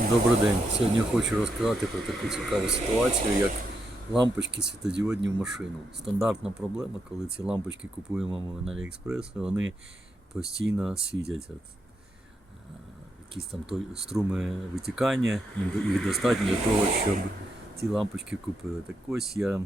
Добрий день. Сьогодні хочу розказати про таку цікаву ситуацію, як лампочки світодіодні в машину. Стандартна проблема, коли ці лампочки купуємо ми на AliExpress, вони постійно світяться. Е, Якісь там струми витікання, їх достатньо для того, щоб ці лампочки купили. Так ось я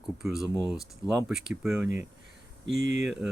купив, замовив лампочки певні. І е,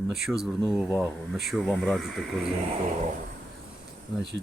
на що звернув увагу, на що вам раджу також звернути увагу. Значить,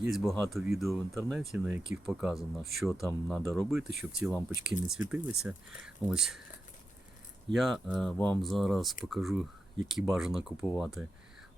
є багато відео в інтернеті, на яких показано, що там треба робити, щоб ці лампочки не світилися. Ось я е, вам зараз покажу, які бажано купувати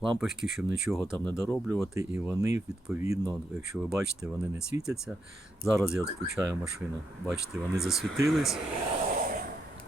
лампочки, щоб нічого там не дороблювати, і вони відповідно, якщо ви бачите, вони не світяться. Зараз я включаю машину. Бачите, вони засвітились.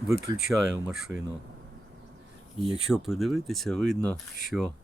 Виключаю машину. І якщо придивитися, видно, що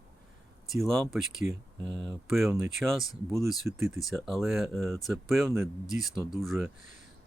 ці лампочки е, певний час будуть світитися, але е, це певне дійсно дуже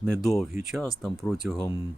недовгий час, там протягом.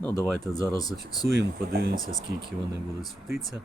Ну, давайте зараз зафіксуємо, подивимося, скільки вони будуть світитися.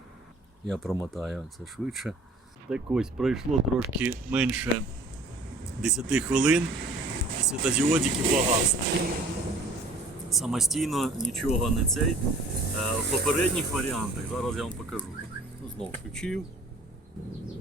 Я промотаю це швидше. Так ось пройшло трошки менше 10 хвилин, і світодіодики погасли. Самостійно нічого не цей. Е, В попередніх варіантах зараз я вам покажу. Ну, Знову включив.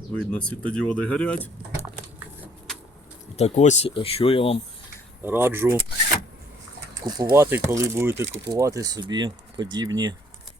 Видно, світодіоди горять. Так ось, що я вам раджу купувати, коли будете купувати собі подібні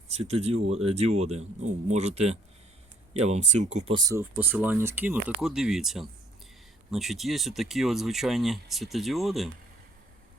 світодіоди. Ну, можете, я вам ссылку в в посиланні скину. Так от дивіться. Значить, є такі от звичайні світодіоди.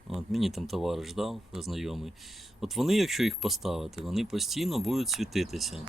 От мені там товариш дав, знайомий. От вони, якщо їх поставити, вони постійно будуть світитися.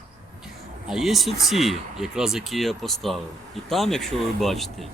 А є оці, якраз які я поставив. І там, якщо ви бачите,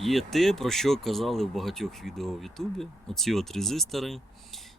є те, про що казали в багатьох відео в Ютубі. Оці от резистори,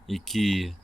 які,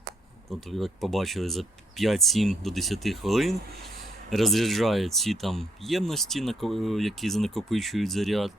от, як побачили, за 5-7 до 10 хвилин розряджають ці там ємності, які накопичують заряд.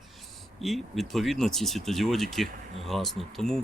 І відповідно ці світодіодики гаснуть. Тому е,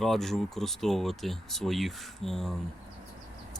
раджу використовувати в своїх е,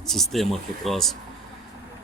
системах якраз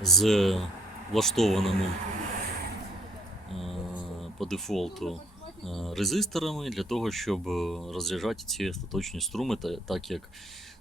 з влаштованими е, по дефолту е, резисторами для того, щоб розряджати ці остаточні струми, так як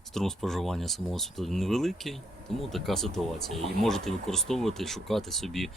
струм споживання самого світу невеликий. Тому така ситуація. І можете використовувати і шукати собі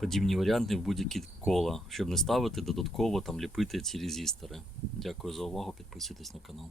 подібні варіанти в будь-які кола, щоб не ставити додатково там ліпити ці резистори. Дякую за увагу, підписуйтесь на канал.